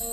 Me.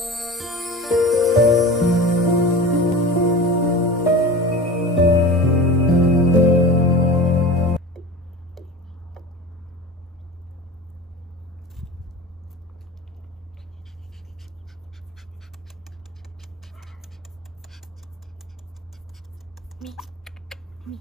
Me.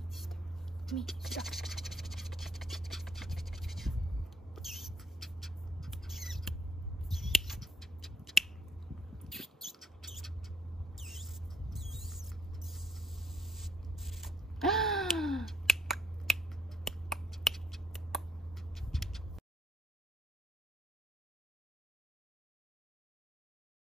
Me. Stop.